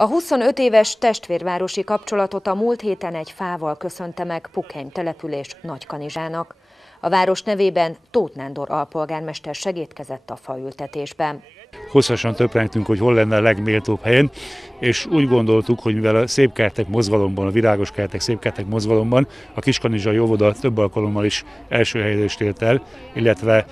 A 25 éves testvérvárosi kapcsolatot a múlt héten egy fával köszönte meg Pukheim település Nagykanizsának. A város nevében Tóth Nándor alpolgármester segítkezett a faültetésben. Hosszasan töprengtünk, hogy hol lenne a legméltóbb helyen, és úgy gondoltuk, hogy mivel a szép kertek mozgalomban, a virágos kertek, szép kertek mozgalomban a Kiskanizsai óvoda több alkalommal is első helyezést ért el, illetve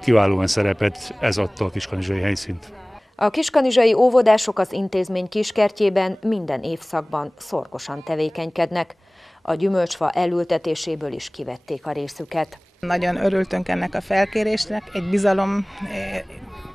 kiválóan szerepet ez adta a Kiskanizsai helyszínt. A kiskanizsai óvodások az intézmény kiskertjében minden évszakban szorgosan tevékenykednek. A gyümölcsfa elültetéséből is kivették a részüket. Nagyon örültünk ennek a felkérésnek, egy bizalom eh,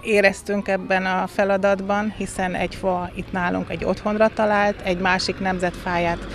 éreztünk ebben a feladatban, hiszen egy fa itt nálunk egy otthonra talált, egy másik nemzetfáját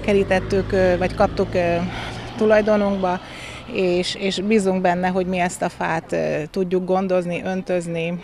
kerítettük, vagy kaptuk tulajdonunkba, és, és bízunk benne, hogy mi ezt a fát tudjuk gondozni, öntözni,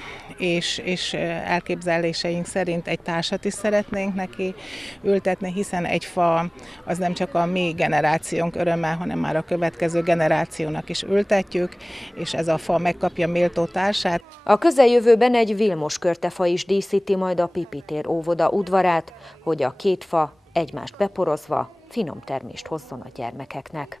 és, és elképzeléseink szerint egy társat is szeretnénk neki ültetni, hiszen egy fa az nem csak a mi generációnk örömmel, hanem már a következő generációnak is ültetjük, és ez a fa megkapja méltó társát. A közeljövőben egy Vilmos körtefa is díszíti majd a Pipitér óvoda udvarát, hogy a két fa egymást beporozva finom termést hozzon a gyermekeknek.